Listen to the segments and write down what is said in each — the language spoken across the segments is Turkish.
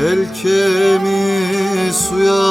Helkemi suya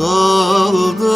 daldırdı.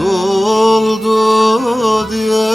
Doldu diye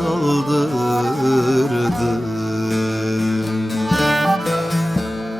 kaldırdı.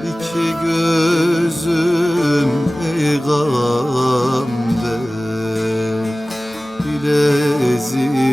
İki gözüm peygamber bilezik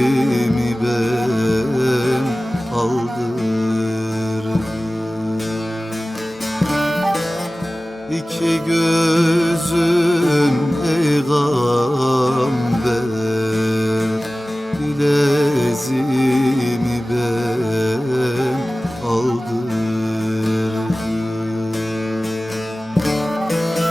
İki gözüm peygamber Bileziğimi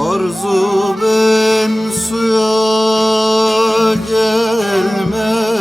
Arzu ben suya gelmedim.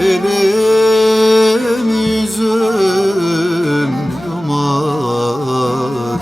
Elim yüzüm yumadı.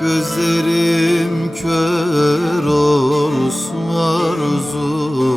Gözlerim kör olsun arzum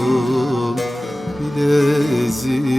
Bileziğimi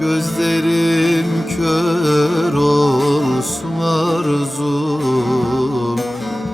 Gözlerim kör olsun arzum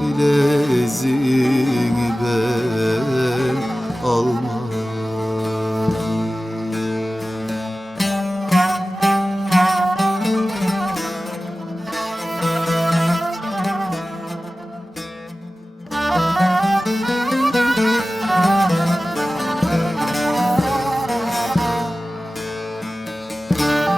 Bileziğimi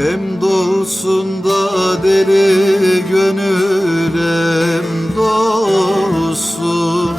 Hem dolsun da deli gönül hem dolsun.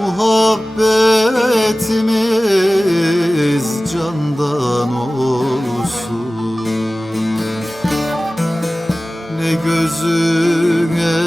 Muhabbetimiz candan olsun. Ne gözüne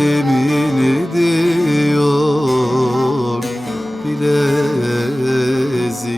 emin ediyor Bilezik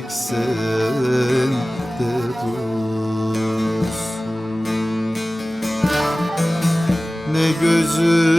sen de dursun Ne